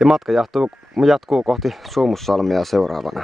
Ja matka jatkuu, jatkuu kohti Suomussalmea seuraavana.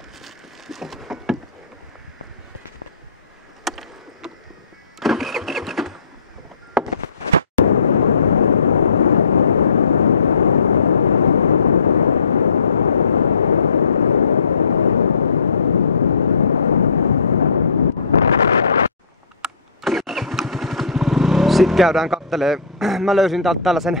Käydään kattelee. Mä löysin täältä tällaisen...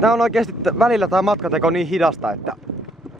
Tää on oikeesti välillä tää matkateko niin hidasta, että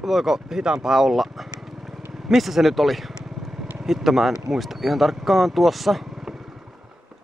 voiko hitaampaa olla. Missä se nyt oli? Hitto mä en muista ihan tarkkaan tuossa.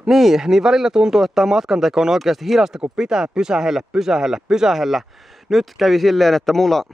Niin, niin välillä tuntuu, että tämä matkanteko on oikeasti hidasta, kun pitää pysähellä, pysähellä, pysähellä. Nyt kävi silleen, että mulla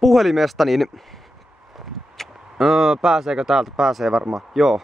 puhelimesta, niin öö, pääseekö täältä? Pääsee varmaan. Joo.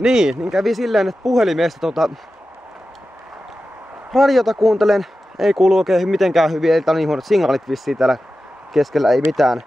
Niin, niin kävi silleen, että puhelimesta tota, radiota kuuntelen. Ei kuulu oikein mitenkään hyvin, ei niin huonot signaalit vissiin täällä keskellä, ei mitään.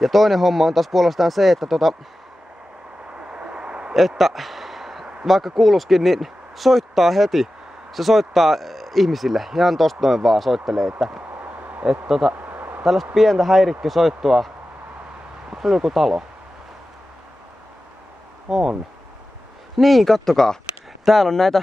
Ja toinen homma on taas puolestaan se, että tota, että vaikka kuuluskin, niin soittaa heti. Se soittaa ihmisille, ihan tosta noin vaan soittelee, että, että tota, tällaista pientä häirikkösoittoa. Onko se joku talo? On. Niin, kattokaa. Täällä on näitä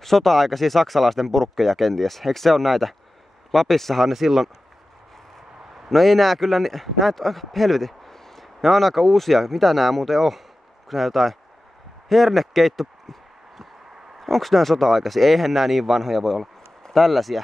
sota-aikaisia saksalaisten purkkeja kenties. Eikö se on näitä? Lapissahan ne silloin... No ei nää kyllä, näet aika helvetin. Ne on aika uusia. Mitä nää muuten on? Onko nää jotain hernekeitto... Onks nää sota-aikaisia? Eihän nää niin vanhoja voi olla. Tällaisia.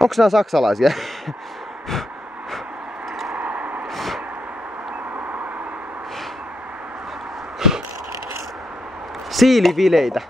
Onks nää saksalaisia? Siilivileitä.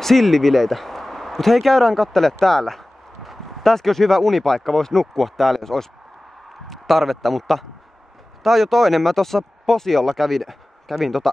Sillivileitä. Mut hei, käydään kattele täällä. Tässäkin olisi hyvä unipaikka, voisi nukkua täällä, jos olisi tarvetta, mutta tää on jo toinen. Mä tossa Posiolla kävin, kävin tota,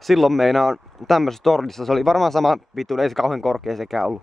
silloin meinaan tämmöisessä tornissa. Se oli varmaan sama pituinen, ei se kauhean korkea sekään ollut.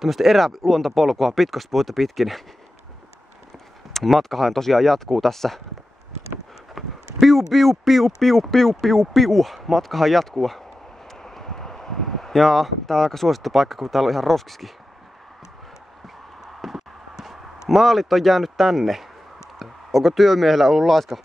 Tämmöistä eräluontopolkua pitkospuita pitkin. Matkahan tosiaan jatkuu tässä Piu, piu, piu, piu, piu, piu, piu. Matkahan jatkuu. Ja tää on aika suosittu paikka, kun täällä on ihan roskiski. Maalit on jäänyt tänne. Onko työmiehellä ollut laiska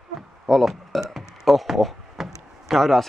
olo? Oho. Käydään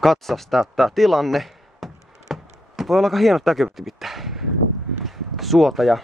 katsastaa tää tilanne. Voi olla aika hieno näkymätti pitää. Suota ja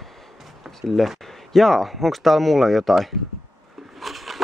sille. Jaa, onks täällä mulle jotain?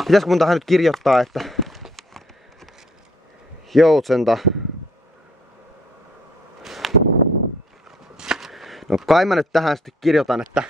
Pitäisikö mun tähän nyt kirjoittaa, että joutsenta. No kai mä nyt tähän sitten kirjoitan, että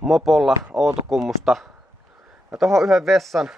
mopolla Outokummusta. Ja tohon yhden vessan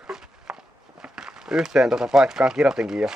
yhteen tota paikkaan kirjoitinkin jo.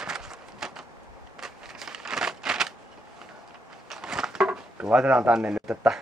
Laitetaan tänne nyt, että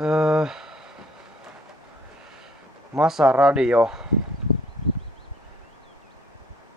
öö, Masa Radio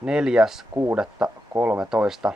4.6.13.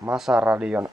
Masaradion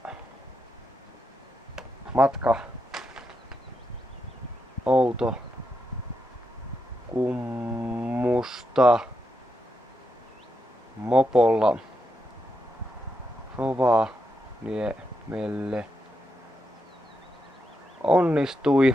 matka outo kummusta mopolla Rovaniemelle onnistui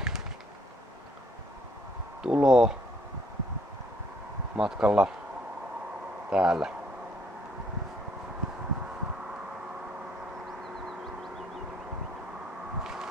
tulo matkalla täällä.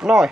Noin.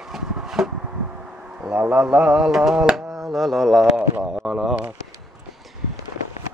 La la la la la la la la la la.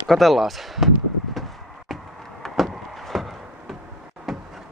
Katellaas.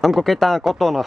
Onko ketään kotona?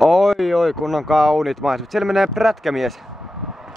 Oi oi, kun on kaunit maisemat. Siellä menee prätkämies.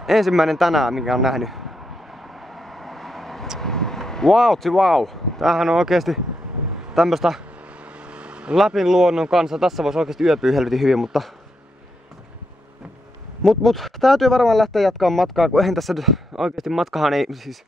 Ensimmäinen tänään, minkä on nähnyt. Wow, wow. Tämähän on oikeesti tämmöstä Lapin luonnon kanssa. Tässä voisi oikeesti yöpyä helvetin hyvin, mutta... Mut, mut, täytyy varmaan lähteä jatkaa matkaa, kun eihän tässä nyt oikeesti matkahan ei siis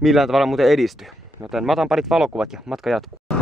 millään tavalla muuten edisty. Joten mä otan parit valokuvat ja matka jatkuu.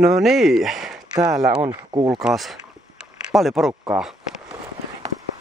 No niin, täällä on, kuulkaas, paljon porukkaa.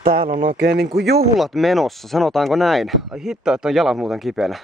Täällä on oikein niinku juhlat menossa, sanotaanko näin. Ai hitto, että on jalat muuten kipeänä.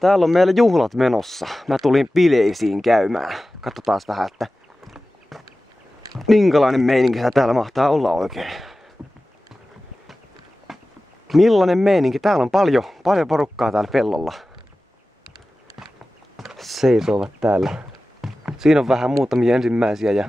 Täällä on meillä juhlat menossa. Mä tulin bileisiin käymään. Katsotaan vähän, että minkälainen meininki täällä mahtaa olla oikein. Millainen meininki? Täällä on paljon, paljon porukkaa täällä pellolla. Seisovat täällä. Siinä on vähän muutamia ensimmäisiä ja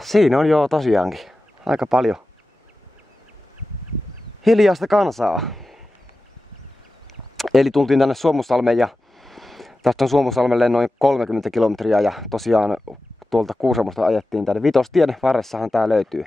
Siinä on joo tosiaankin aika paljon hiljaista kansaa. Eli tultiin tänne Suomussalmeen ja tästä on Suomussalmelle noin 30 kilometriä ja tosiaan tuolta Kuusamosta ajettiin tänne Vitostien varressahan tää löytyy.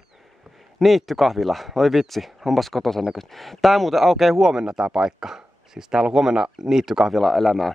Niitty kahvila, oi vitsi, onpas kotosan näköistä. Tää muuten aukeaa huomenna tää paikka. Siis täällä on huomenna niittykahvila elämää.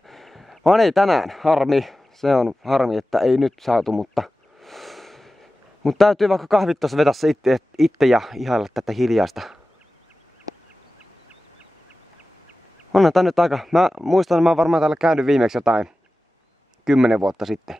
Vaan ei tänään, harmi. Se on harmi, että ei nyt saatu, mutta... Mutta täytyy vaikka kahvit tuossa vetä se itse, itse ja ihailla tätä hiljaista. Onhan tää nyt aika... Mä muistan, että mä oon varmaan täällä käynyt viimeksi jotain kymmenen vuotta sitten.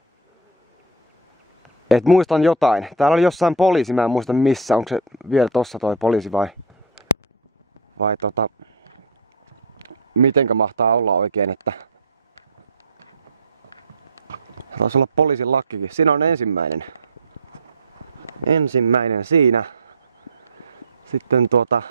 Et muistan jotain. Täällä oli jossain poliisi, mä en muista missä. Onko se vielä tossa toi poliisi vai... Vai tota mitenkä mahtaa olla oikein, että taisi olla poliisin lakkikin. Siinä on ensimmäinen. Ensimmäinen siinä. Sitten tuota,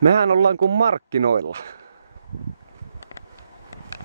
mehän ollaan kuin markkinoilla.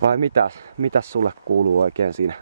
Vai mitäs, mitäs sulle kuuluu oikein siinä?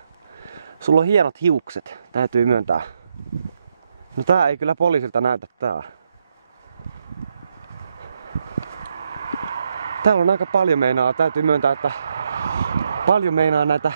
Sulla on hienot hiukset, täytyy myöntää. No tää ei kyllä poliisilta näytä tää. Täällä on aika paljon meinaa, täytyy myöntää, että paljon meinaa näitä.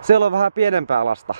Siellä on vähän pienempää lasta.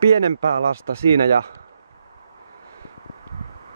Pienempää lasta siinä ja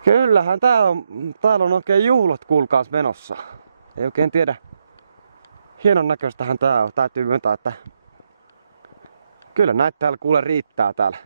Kyllähän täällä on, täällä on oikein juhlat kuulkaas menossa. Ei oikein tiedä. Hienon näköistähän tää on. Täytyy myöntää, että kyllä näitä täällä kuule riittää täällä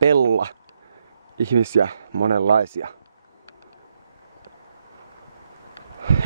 pellolla. Ihmisiä monenlaisia.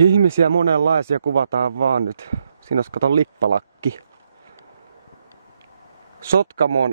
Ihmisiä monenlaisia kuvataan vaan nyt. Siinä olisi kato lippalakki. Sotkamon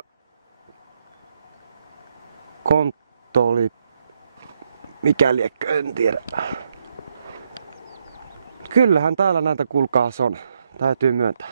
kontto mikäli en tiedä. Kyllähän täällä näitä kulkaas on. Täytyy myöntää.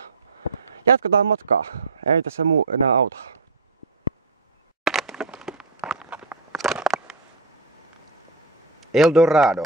Jatketaan matkaa. Ei tässä muu enää auta. Eldorado.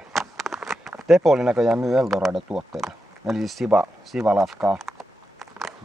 Tepoli näköjään myy Eldorado-tuotteita. Eli siis siva, sivalafkaa.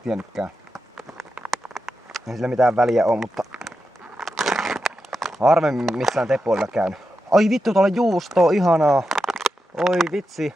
Tiennytkään. Ei sillä mitään väliä ole, mutta harvemmin missään Tepolilla käynyt. Ai vittu, tuolla juustoa, ihanaa. Oi vitsi.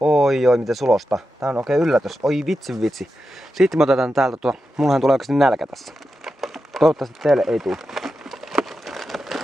Oi oi, miten sulosta. Tää on oikein yllätys. Oi vitsi vitsi. Sitten me otetaan täältä tuo. Mullahan tulee oikeasti nälkä tässä. Toivottavasti teille ei tule.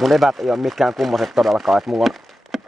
Mun evät ei ole mitkään kummoset todellakaan, että mulla on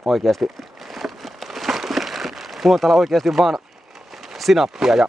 oikeasti Mulla on täällä oikeasti vaan sinappia ja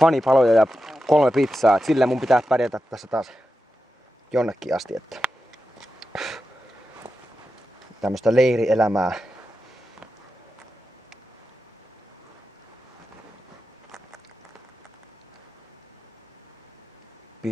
fanipaloja ja kolme pizzaa. Et sillä mun pitää pärjätä tässä taas jonnekin asti. Että tämmöstä leirielämää.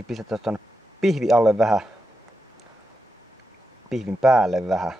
Pistetään tuonne pihvi alle vähän. Pihvin päälle vähän.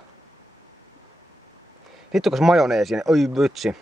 Vittukas majoneesi, oi vitsi.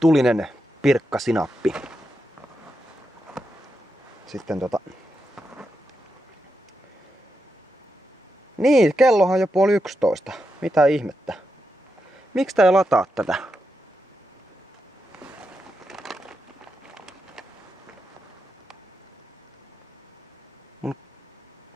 Tulinen pirkkasinappi. Sitten tota... Niin, kellohan jo puoli yksitoista. Mitä ihmettä? Miksi tää ei lataa tätä? Mun,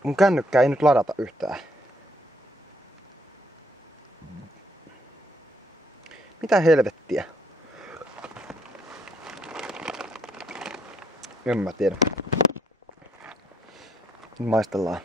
mun kännykkä ei nyt ladata yhtään. Mitä helvettiä? En mä tiedä. Maistellaan.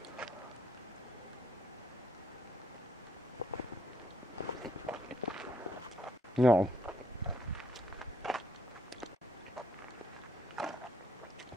Joo.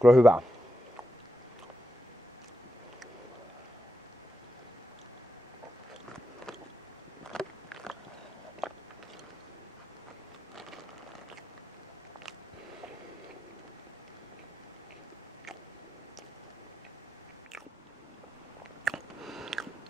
Kyllä hyvä.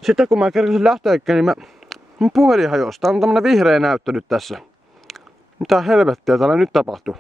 Sitten kun mä kerkesin lähteä, niin mä, mun puhelin hajosi. Tää on tämmönen vihreä näyttö nyt tässä. Mitä helvettiä täällä nyt tapahtuu?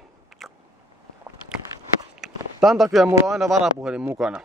Tän takia mulla on aina varapuhelin mukana.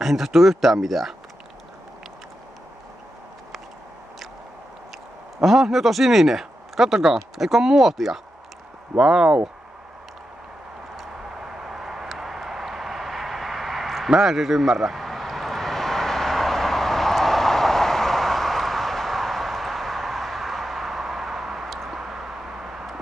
Ei tästä tule yhtään mitään. Aha, nyt on sininen. Kattokaa, eikö on muotia? Wow. Mä en siis ymmärrä.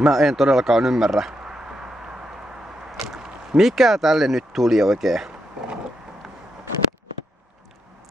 Mä en todellakaan ymmärrä. Mikä tälle nyt tuli oikein?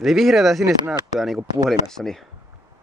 Eli vihreätä ja sinistä näyttöä niinku puhelimessa, niin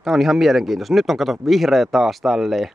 tää on ihan mielenkiintoista. Nyt on kato vihreä taas tälleen.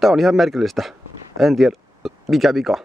Tää on ihan merkillistä. En tiedä mikä vika.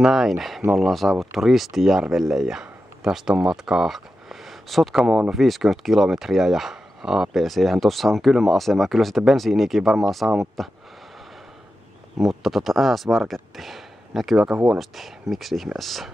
Näin, me ollaan saavuttu Ristijärvelle ja tästä on matkaa Sotkamoon 50 kilometriä ja APC. Hän tossa on kylmä asema. Kyllä sitten bensiiniikin varmaan saa, mutta, mutta tota ääsmarketti näkyy aika huonosti. Miksi ihmeessä?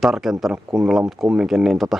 Tarkentanut kunnolla, mutta kumminkin niin tota,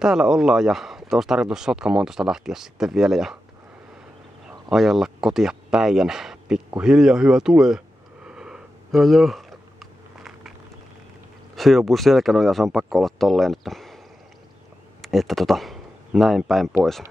täällä ollaan ja tuossa tarkoitus Sotkamoon tuosta lähteä sitten vielä ja ajella kotia päijän pikkuhiljaa hyvä tulee. Ja joo. Sijoipuu selkänoja, se on pakko olla tolleen, että, että tota, näin päin pois.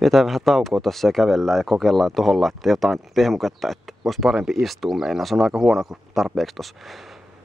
Vetää vähän taukoa tässä ja kävellään ja kokeillaan toholla, että jotain pehmuketta, että olisi parempi istua meinaa. Se on aika huono kuin tarpeeksi tossa.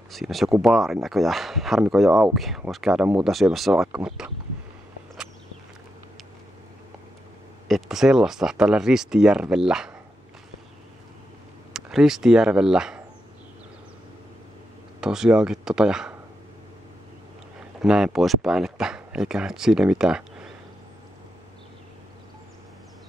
Siinä olisi joku baarin näköjään. Harmiko jo auki. Voisi käydä muuten syömässä vaikka, mutta... Että sellaista tällä Ristijärvellä Ristijärvellä. Tosiaankin tota ja näin poispäin, että eikä siinä mitään.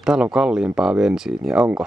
Täällä on kalliimpaa bensiiniä, onko?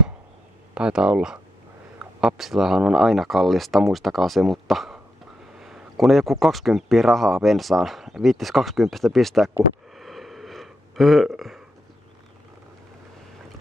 Taitaa olla. Apsillahan on aina kallista, muistakaa se, mutta kun ei joku 20 rahaa bensaan, viittis 20 pistää, kun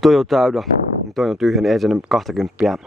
toi on täydä, toi on tyhjä, niin ei sen 20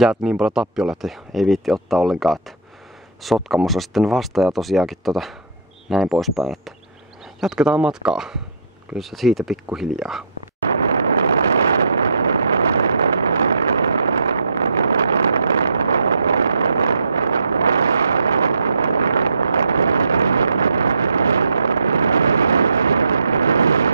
jäät niin paljon tappiolle, että ei viitti ottaa ollenkaan. Että Sotkamossa sitten vasta ja tosiaankin tota, näin poispäin. Että jatketaan matkaa. Kyllä se siitä pikkuhiljaa.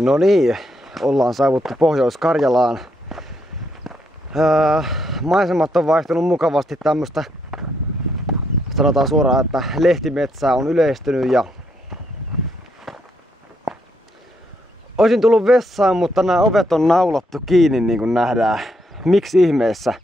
No niin, ollaan saavuttu Pohjois-Karjalaan. Öö, maisemat on vaihtunut mukavasti tämmöstä, sanotaan suoraan, että lehtimetsää on yleistynyt ja Olisin tullut vessaan, mutta nämä ovet on naulattu kiinni niin kuin nähdään. Miksi ihmeessä?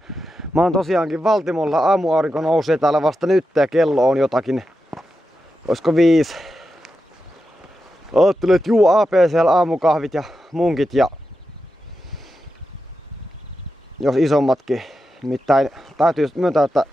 Mä oon tosiaankin Valtimolla, aamuaurinko nousee täällä vasta nyt ja kello on jotakin, olisiko viisi. Ajattelin, että juu APCL aamukahvit ja munkit ja jos isommatkin. Nimittäin täytyy myöntää, että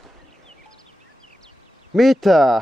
mitä?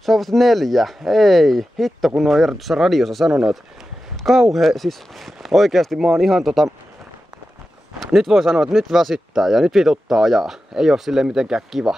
Se on vasta neljä. Ei. Hitto kun on tuossa radiossa sanonut, että kauhe, siis oikeasti mä oon ihan tota... Nyt voi sanoa, että nyt väsyttää ja nyt vituttaa ajaa. Ei oo silleen mitenkään kiva.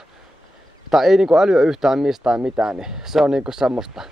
Tai ei niinku älyä yhtään mistään mitään, niin se on niinku semmoista.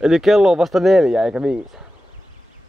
Eli kello on vasta neljä eikä viisi.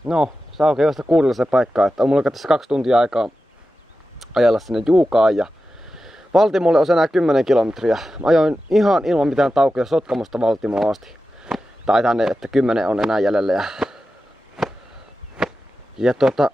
No, se aukeaa vasta kuudella se paikka, että on mulla tässä kaksi tuntia aikaa ajalla sinne Juukaan ja Valtimolle on enää 10 kilometriä. Mä ajoin ihan ilman mitään taukoja Sotkamosta Valtimoon asti. Tai tänne, että 10 on enää jäljellä. Ja, ja tota,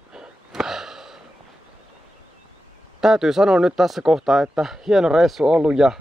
täytyy sanoa nyt tässä kohtaa, että hieno reissu ollut ja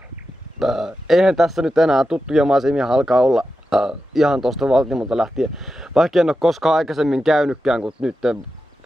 äh, eihän tässä nyt enää tuttuja maisemia alkaa olla äh, ihan tuosta Valtimolta lähtien. Vaikka en ole koskaan aikaisemmin käynytkään kuin nyt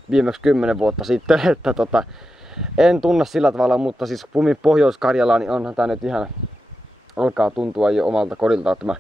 viimeksi 10 vuotta sitten, että tota, en tunne sillä tavalla, mutta siis pumin Pohjois-Karjala, niin onhan tää nyt ihan alkaa tuntua jo omalta kodilta tämä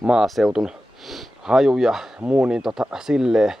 maaseutun haju ja muu, niin tota silleen.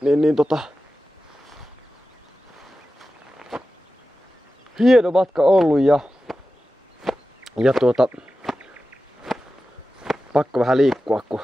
Niin, niin tota, hieno matka ollut ja, ja tuota, pakko vähän liikkua, kun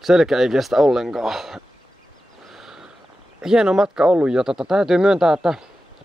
selkä ei kestä ollenkaan hieno matka ollut ja tota, täytyy myöntää, että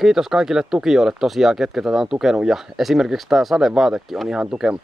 kiitos kaikille tukijoille tosiaan, ketkä tätä on tukenut ja esimerkiksi tämä sadevaatekin on ihan tukenut.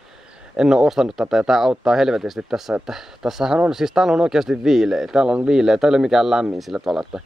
En ole ostanut tätä ja tämä auttaa helvetisti tässä, että tässähän on, siis täällä on oikeasti viileä, täällä on viileä, täällä ei ole mikään lämmin sillä tavalla, että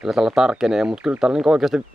kyllä täällä tarkenee, mutta kyllä täällä niin oikeasti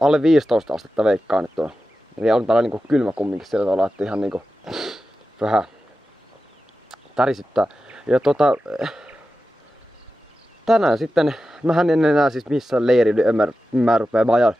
alle 15 astetta veikkaan, että on. Eli on täällä niin kylmä kumminkin sillä tavalla, että ihan niin vähän tärisyttää. Ja tota, tänään sitten, mähän en enää siis missään leiriydy, en mä, mä rupea ajan.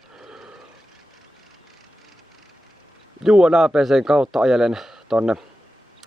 Juon APCn kautta ajelen tonne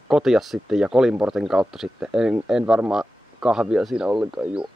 kotias sitten ja Kolinportin kautta sitten. En, en varmaan kahvia siinä ollenkaan juo.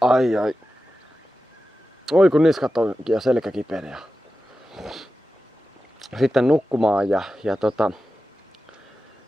Ai ai. Oi kun niskat on ja selkä kipeä. Sitten nukkumaan ja, ja tota,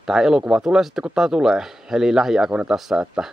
tää elokuva tulee sitten kun tää tulee. Eli lähiaikoina tässä, että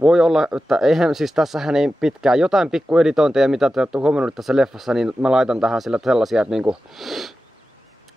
voi olla, että eihän siis tässähän ei pitkään jotain pikku editointeja, mitä te olette huomannut tässä leffassa, niin mä laitan tähän sillä sellaisia, että, niinku,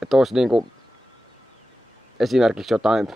että olisi niinku esimerkiksi jotain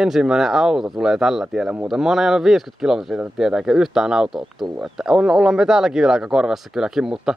ensimmäinen auto tulee tällä tiellä muuten. Mä oon ajanut 50 kilometriä tätä tietä, eikä yhtään autoa tullut. Että on, ollaan me täälläkin vielä aika korvassa kylläkin, mutta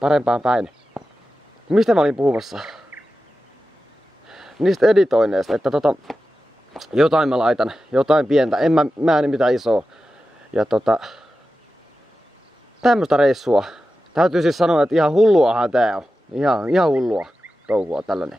parempaan päin. Mistä mä olin puhumassa? Niistä editoineista, että tota, jotain mä laitan, jotain pientä, en mä, mä en mitään isoa. Ja tota, tämmöstä reissua. Täytyy siis sanoa, että ihan hulluahan tää on. Ihan, ihan hullua touhua tällainen.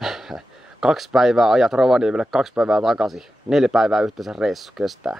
kaksi päivää ajat Rovaniemelle, kaksi päivää takaisin. Neljä päivää yhteensä reissu kestää.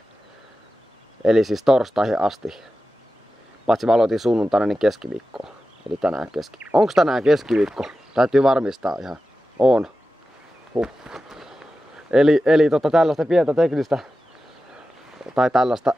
Eli siis torstaihin asti. Paitsi mä aloitin sunnuntaina, niin keskiviikkoa. Eli tänään keski... Onks tänään keskiviikko? Täytyy varmistaa ihan. On. Huh. Eli, eli tota, tällaista pientä teknistä tai tällaista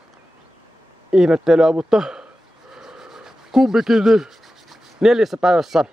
ihmettelyä, mutta kumpikin niin neljässä päivässä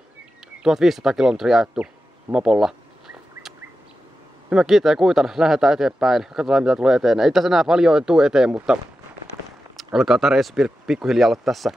1500 kilometriä ajettu mopolla nyt mä kiitän ja kuitan, lähdetään eteenpäin, katsotaan mitä tulee eteen. Ei tässä enää paljon tuu eteen, mutta alkaa tää reissu pikkuhiljaa olla tässä.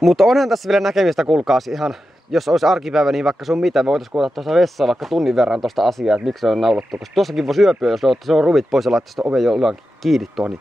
Mutta onhan tässä vielä näkemistä, kuulkaas ihan jos olisi arkipäivä, niin vaikka sun mitä, voitaisiin kuulla tuossa vessaa vaikka tunnin verran tuosta asiaa, että miksi se on naulattu. Koska tuossakin voisi yöpyä, jos se on ruvit pois ja laittaa sitä oven jollain kiinni tuohon, niin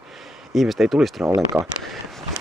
ihmiset ei tulistunut ollenkaan.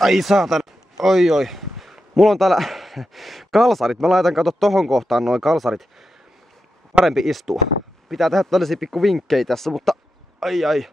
Ai saatan, oi oi. Mulla on täällä kalsarit. Mä laitan kato tohon kohtaan noin kalsarit. Parempi istua. Pitää tehdä tällaisia pikku vinkkejä tässä, mutta ai ai.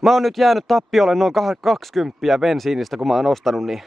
Mä oon nyt jäänyt tappiolle noin 20 bensiinistä, kun mä oon ostanut, niin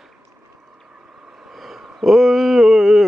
Ai, ai,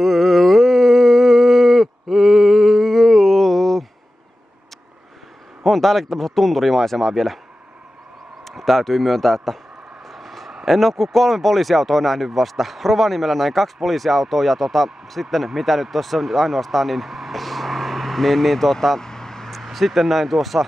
ai, On täälläkin tämmöistä tunturimaisemaa vielä. Täytyy myöntää, että en oo kuin kolme poliisiautoa nähnyt vasta. Rovaniemellä näin kaksi poliisiautoa ja tota, sitten mitä nyt tuossa on ainoastaan niin, niin, niin tota, sitten näin tuossa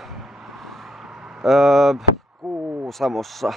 öö, Kuusamossa.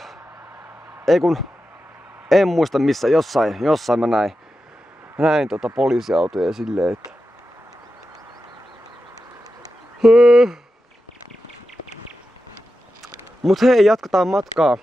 Ei kun en muista missä, jossain, jossain mä näin näin tota poliisiautoja silleen, että... Mut hei, jatketaan matkaa.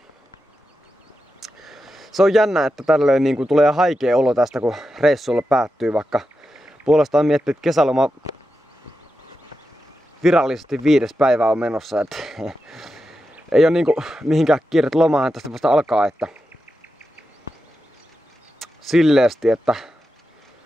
Se on jännä, että tälleen niin tulee haikea olo tästä, kun reissulle päättyy, vaikka puolestaan miettii, että kesäloma virallisesti viides päivä on menossa. Että ei ole niinku mihinkään kiiret lomahan tästä vasta alkaa, että silleesti, että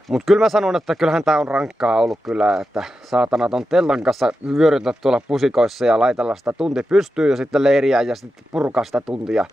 Mut kyllä mä sanon, että kyllähän tää on rankkaa ollut kyllä, että saatanat on tellan kanssa vyörytä tuolla pusikoissa ja laitella sitä tunti pystyy ja sitten leiriä ja sitten purkaa sitä tuntia.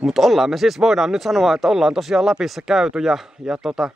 Mutta ollaan me siis, voidaan nyt sanoa, että ollaan tosiaan Lapissa käyty ja, ja tota,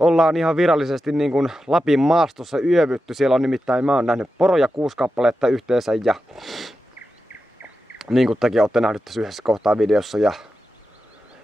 ollaan ihan virallisesti niin kuin Lapin maastossa yövytty. Siellä on nimittäin, mä oon nähnyt poroja kuusi kappaletta yhteensä ja niin kuin tekin olette nähnyt tässä yhdessä kohtaa videossa ja,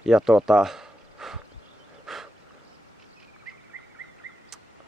ja tota,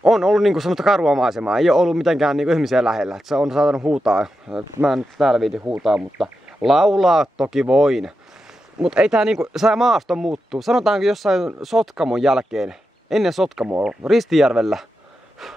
on ollut niinku semmoista karua maisemaa. Ei ole ollut mitenkään niinku ihmisiä lähellä. Se on saattanut huutaa. Mä en täällä viiti huutaa, mutta laulaa toki voin. Mutta ei tää niinku, se maasto muuttuu. Sanotaanko jossain Sotkamon jälkeen, ennen Sotkamoa, Ristijärvellä,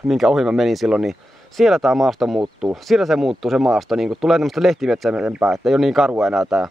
minkä ohi mä menin silloin, niin siellä tää maasto muuttuu. Siellä se muuttuu se maasto, niinku tulee tämmöistä lehtimetsämpää, että ei ole niin karua enää tää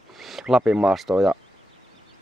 Lapin maasto. Ja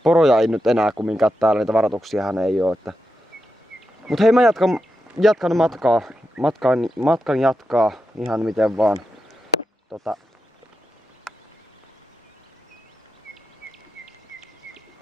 poroja ei nyt enää kumminkaan täällä, niitä varoituksiahan ei oo. Että... Mut hei mä jatkan jatkan matkaa, matkan, matkan jatkaa ihan miten vaan. Tota,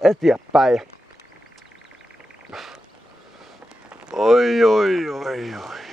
eteenpäin. Oi, oi, oi, oi.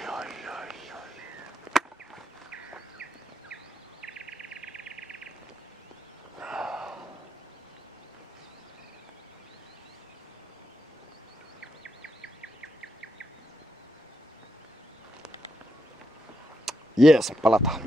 Jees, palataan.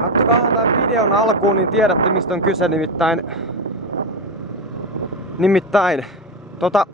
Kattokaa tämän videon alkuun, niin tiedätte mistä on kyse nimittäin. Nimittäin, tota,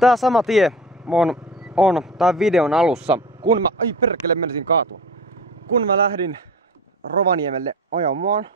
tää sama tie on, on tämän videon alussa. Kun mä, ai perkele menisin kaatua. Kun mä lähdin Rovaniemelle ajamaan,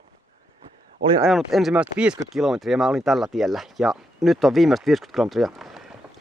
olin ajanut ensimmäiset 50 kilometriä, mä olin tällä tiellä. Ja nyt on viimeiset 50 kilometriä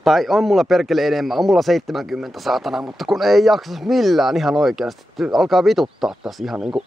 tai on mulla perkele enemmän, on mulla 70 saatana, mutta kun ei jaksa millään ihan oikeasti. Alkaa vituttaa tässä ihan niinku...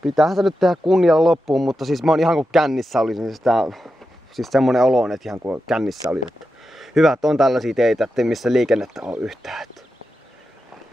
Pitäähän se nyt tehdä kunnialla loppuun, mutta siis mä oon ihan kuin kännissä oli, niin sitä, siis semmonen olo on, että ihan kuin kännissä oli. Että hyvä, että on tällaisia teitä, että missä liikennettä on yhtään.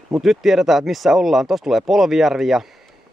Mut nyt tiedetään, että missä ollaan. Tosta tulee Polvijärvi ja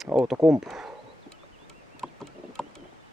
Outokumpu.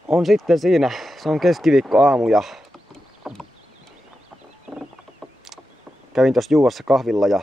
On sitten siinä, se on keskiviikko aamu ja kävin tossa juuassa kahvilla ja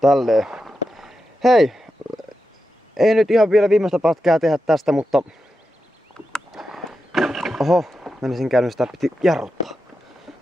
tälleen. Hei, ei nyt ihan vielä viimeistä pätkää tehdä tästä, mutta... Oho, menisin käynyt sitä piti jarruttaa.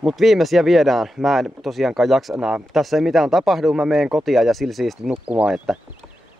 Mut viimeisiä viedään. Mä en tosiaankaan jaksa enää. Tässä ei mitään tapahdu, mä meen kotia ja sillä siisti nukkumaan, että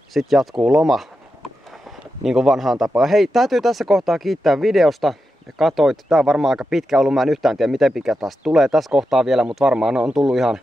sit jatkuu loma. Niin kuin vanhaan tapaan. Hei, täytyy tässä kohtaa kiittää videosta katoit. Tää on varmaan aika pitkä ollut. Mä en yhtään tiedä miten pitkä taas tulee tässä kohtaa vielä, mutta varmaan on tullut ihan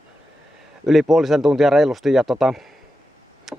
yli puolisen tuntia reilusti. Ja tota,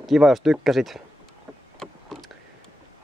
kiva jos tykkäsit.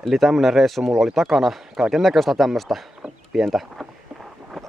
Eli tämmönen reissu mulla oli takana. Kaiken näköistä tämmöstä pientä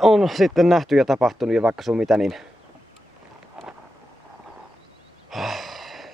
on sitten nähty ja tapahtunut ja vaikka sun mitä, niin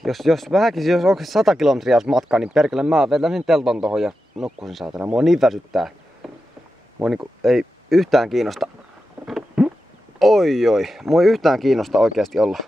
jos, jos vähänkin, jos oikein 100 kilometriä matkaa, niin perkele mä vetäisin teltan tohon ja nukkuisin saatana. Mua niin väsyttää. Mua niinku ei yhtään kiinnosta. Oi oi, mua ei yhtään kiinnosta oikeasti olla,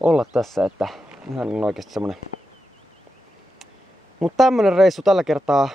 olla tässä, että ihan oikeasti semmonen. Mutta tämmönen reissu tällä kertaa,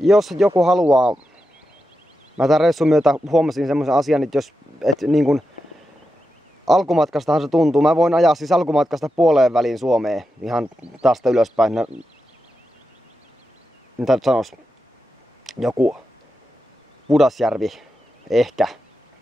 jos joku haluaa Mä tämän reissun myötä huomasin semmoisen asian, että jos, et niin kun, alkumatkastahan se tuntuu. Mä voin ajaa siis alkumatkasta puoleen väliin Suomeen ihan tästä ylöspäin. Mitä nyt sanois? Joku Pudasjärvi ehkä.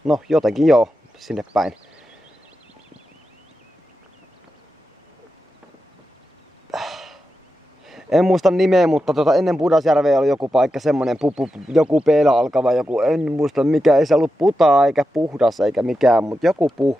No jotenkin joo, sinne päin. En muista nimeä, mutta tota, ennen Pudasjärveä oli joku paikka semmonen pu, pu, joku peila alkava, joku, en muista mikä, ei se ollut putaa eikä puhdas eikä mikään, mutta joku puh,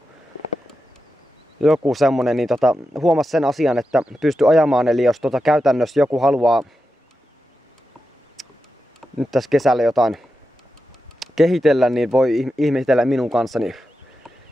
joku semmonen, niin tota, huomasi sen asian, että pystyy ajamaan, eli jos tota, käytännössä joku haluaa nyt tässä kesällä jotain kehitellä, niin voi ihmetellä minun kanssani.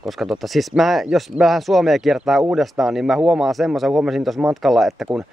Koska tota, siis mä, jos vähän Suomea kiertää uudestaan, niin mä huomaan semmoisen, huomasin tuossa matkalla, että kun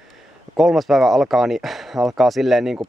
kolmas päivä alkaa, niin alkaa silleen niin kuin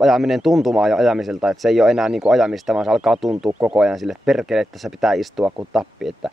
ajaminen tuntumaan jo ajamiselta, että se ei ole enää niin kuin ajamista, vaan se alkaa tuntua koko ajan sille, että perkele, että se pitää istua kuin tappi. Että,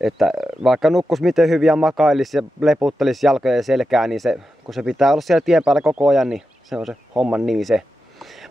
että vaikka nukkus miten hyvin ja makailisi ja leputtelisi jalkoja ja selkää, niin se, kun se pitää olla siellä tien päällä koko ajan, niin se on se homman nimi se.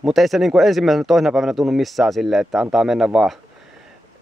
Mutta ei se niin kuin ensimmäisenä toisena päivänä tunnu missään silleen, että antaa mennä vaan.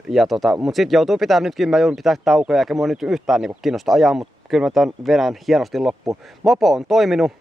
Ja tota, mut sit joutuu pitää nytkin, mä joudun pitää taukoja, eikä mua nyt yhtään niin kiinnosta ajaa, mutta kyllä mä tämän vedän hienosti loppuun. Mopo on toiminut.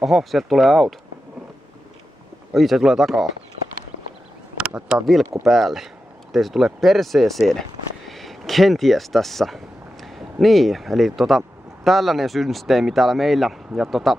Oho, sieltä tulee auto. Oi, se tulee takaa. Laittaa vilkku päälle. Ettei se tule perseeseen. Kenties tässä. Niin, eli tota, tällainen systeemi täällä meillä. Ja tota,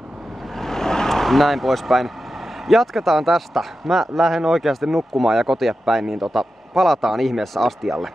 näin poispäin. Jatketaan tästä. Mä lähden oikeasti nukkumaan ja kotia päin, niin tota, palataan ihmeessä astialle.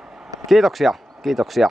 Kiitoksia, kiitoksia.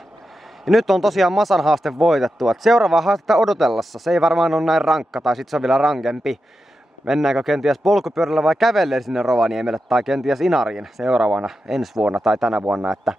Ja nyt on tosiaan Masan haaste voitettu. Et seuraavaa haastetta odotellessa. Se ei varmaan ole näin rankka tai sit se on vielä rankempi. Mennäänkö kenties polkupyörällä vai kävellen sinne Rovaniemelle tai kenties Inariin seuraavana ensi vuonna tai tänä vuonna. Että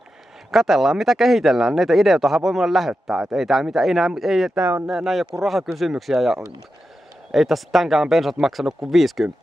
katellaan mitä kehitellään. Näitä ideoitahan voi mulle lähettää. Et ei tää mitä, ei nää, ei tää on näin joku rahakysymyksiä ja ei tässä tänkään bensat maksanut kuin 50.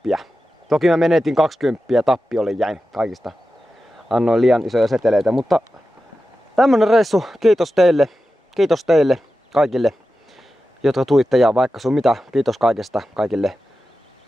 Toki mä menetin 20 tappiolle jäin kaikista. Annoin liian isoja seteleitä, mutta tämmönen reissu. Kiitos teille. Kiitos teille kaikille, jotka tuitte ja vaikka sun mitä. Kiitos kaikesta kaikille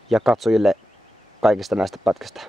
ja katsojille kaikista näistä pätkistä.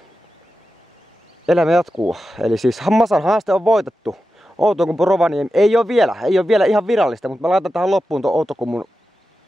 Elämä jatkuu. Eli siis Hammasan haaste on voitettu. Outokumpu Rovaniemi ei ole vielä, ei ole vielä ihan virallista, mutta mä laitan tähän loppuun tuon Outokumun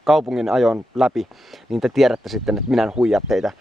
kaupungin ajon läpi, niin te tiedätte sitten, että minä en huijaa teitä.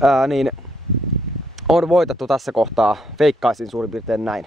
Ää, niin on voitettu tässä kohtaa, feikkaisin suurin piirtein näin.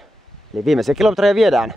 Eli viimeisiä kilometrejä viedään.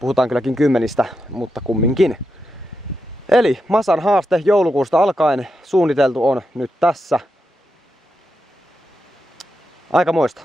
Puhutaan kylläkin kymmenistä, mutta kumminkin. Eli Masan haaste joulukuusta alkaen suunniteltu on nyt tässä. Aika muista.